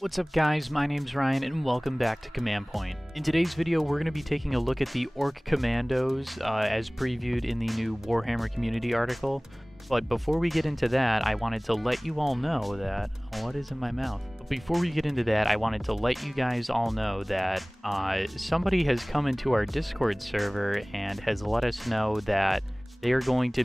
What's up guys, my name's Ryan and welcome back to Command Point. In today's video we're going to be taking a look at the Ork Kommandos uh, as previewed in the new Warhammer community article. But before we get into that, I wanted to let you all know that... What is in my mouth? Before we get into that, I wanted to let you guys all know that uh, somebody has come into our Discord server and has let us know that they are going to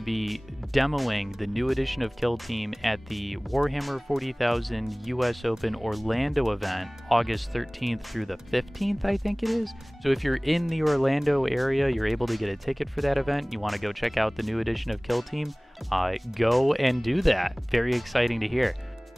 be demoing the new edition of Kill Team at the Warhammer 40,000 US Open Orlando event, August 13th through the 15th, I think it is. So if you're in the Orlando area, you're able to get a ticket for that event, you want to go check out the new edition of Kill Team, uh, go and do that. Very exciting to hear.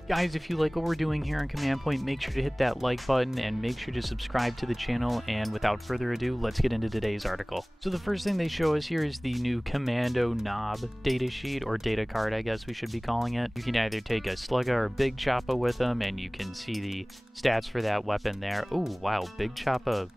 Guys, if you like what we're doing here on Command Point, make sure to hit that like button and make sure to subscribe to the channel. And without further ado, let's get into today's article. So the first thing they show us here is the new Kommando Nob datasheet, or data card, I guess we should be calling it. You can either take a Slugga or Big Choppa with them, and you can see the stats for that weapon there. Oh, wow, Big Choppa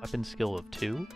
weapon skill of 2?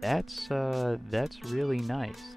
That's, uh, that's really nice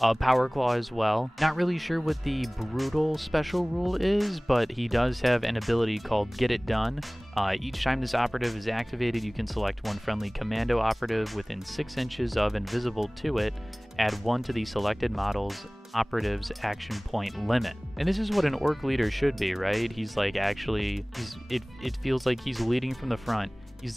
uh, Power Claw as well. Not really sure what the Brutal special rule is, but he does have an ability called Get It Done. Uh, each time this operative is activated, you can select one friendly kommando operative within 6 inches of invisible to it, add 1 to the selected model's operative's action point limit. And this is what an orc leader should be, right? He's like actually, he's it, it feels like he's leading from the front he's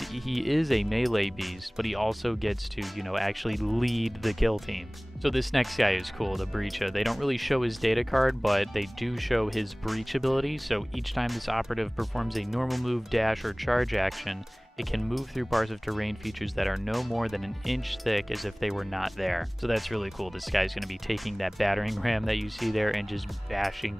he is a melee beast, but he also gets to, you know, actually lead the kill team. So this next guy is cool, the Breacha. They don't really show his data card, but they do show his Breach ability, so each time this operative performs a normal move, dash, or charge action, it can move through parts of terrain features that are no more than an inch thick as if they were not there. So that's really cool. This guy's going to be taking that battering ram that you see there and just bashing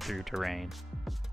through terrain.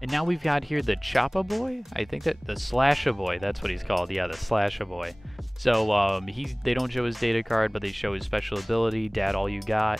And now we've got here the Choppa Boy. I think that the Slasha Boy, that's what he's called. Yeah, the Slasha Boy. So um, he, they don't show his data card, but they show his special ability, Dat All You Got.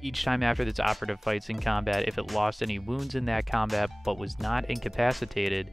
Each time after this operative fights in combat, if it lost any wounds in that combat but was not incapacitated,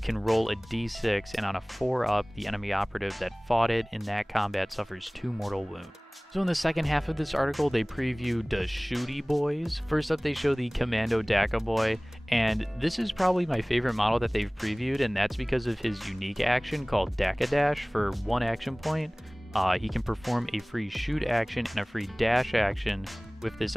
can roll a d6 and on a 4 up, the enemy operative that fought it in that combat suffers 2 mortal wounds. So in the second half of this article, they preview the Shooty Boys. First up, they show the Kommando Dakka Boy, and this is probably my favorite model that they've previewed, and that's because of his unique action called Dakka Dash for one action point. Uh, he can perform a free shoot action and a free dash action with this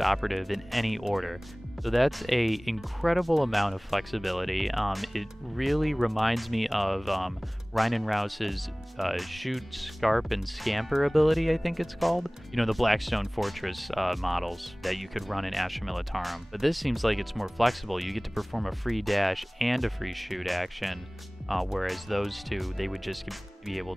operative in any order. So that's a incredible amount of flexibility. Um, it really reminds me of um, and Raus's uh, shoot, scarp, and scamper ability, I think it's called. You know, the Blackstone Fortress uh, models that you could run in Astra Militarum. But this seems like it's more flexible. You get to perform a free dash and a free shoot action, uh, whereas those two, they would just be able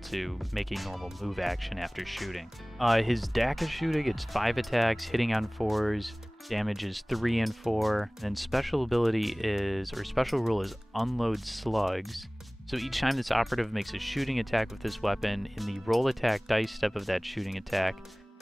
to make a normal move action after shooting. Uh, his Dakka shooting, it's 5 attacks, hitting on 4s, damage is 3 and 4, and special ability is, or special rule is unload slugs. So each time this operative makes a shooting attack with this weapon, in the roll attack dice step of that shooting attack,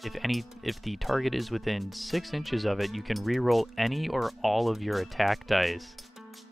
if any if the target is within 6 inches of it, you can re-roll any or all of your attack dice.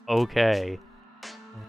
Okay.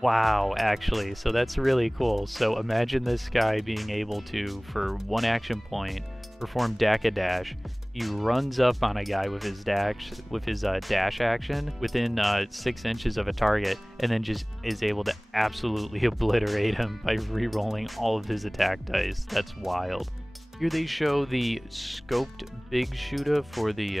Wow, actually. So that's really cool. So imagine this guy being able to, for one action point, perform Dakka Dash. He runs up on a guy with his dash with his uh, dash action within uh, six inches of a target, and then just is able to absolutely obliterate him by re-rolling all of his attack dice. That's wild. Here they show the scoped big shooter for the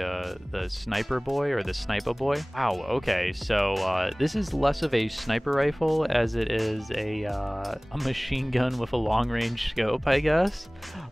uh, the sniper boy or the sniper boy. Wow, okay, so uh, this is less of a sniper rifle as it is a, uh, a machine gun with a long range scope, I guess.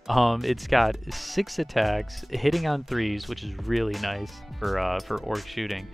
Um, it's got six attacks, hitting on threes, which is really nice for uh, for orc shooting.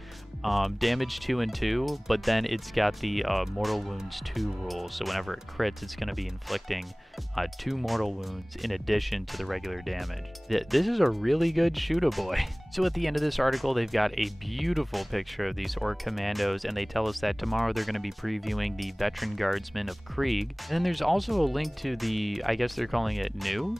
Um, damage 2 and 2, but then it's got the uh, mortal wounds 2 rule, so whenever it crits, it's going to be inflicting uh, 2 mortal wounds in addition to the regular damage. Th this is a really good shooter boy. So at the end of this article, they've got a beautiful picture of these Ork Kommandos, and they tell us that tomorrow they're going to be previewing the Veteran Guardsmen of Krieg. And then there's also a link to the, I guess they're calling it new?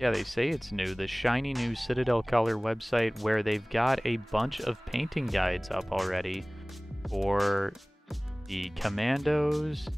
Yeah, they say it's new. The shiny new Citadel Color website where they've got a bunch of painting guides up already for the Kommandos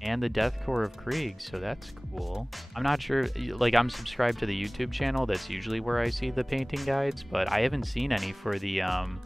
and the Death Korps of Krieg, so that's cool. I'm not sure, like I'm subscribed to the YouTube channel, that's usually where I see the painting guides, but I haven't seen any for the, um,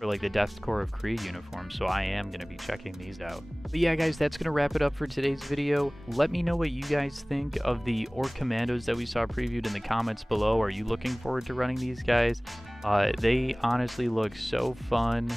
for like the Death Korps of Krieg uniform, so I am going to be checking these out. But yeah, guys, that's going to wrap it up for today's video. Let me know what you guys think of the Ork Kommandos that we saw previewed in the comments below. Are you looking forward to running these guys? Uh, they honestly look so fun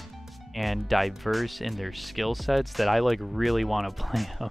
and diverse in their skill sets that I like really want to play them.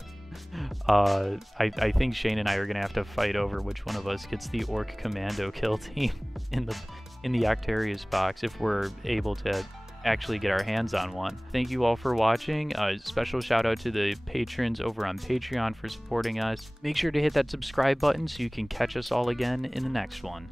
Uh, I, I think Shane and I are gonna have to fight over which one of us gets the Ork Kommando kill team in the in the Octarius box if we're able to actually get our hands on one. Thank you all for watching. A special shout out to the patrons over on Patreon for supporting us. Make sure to hit that subscribe button so you can catch us all again in the next one.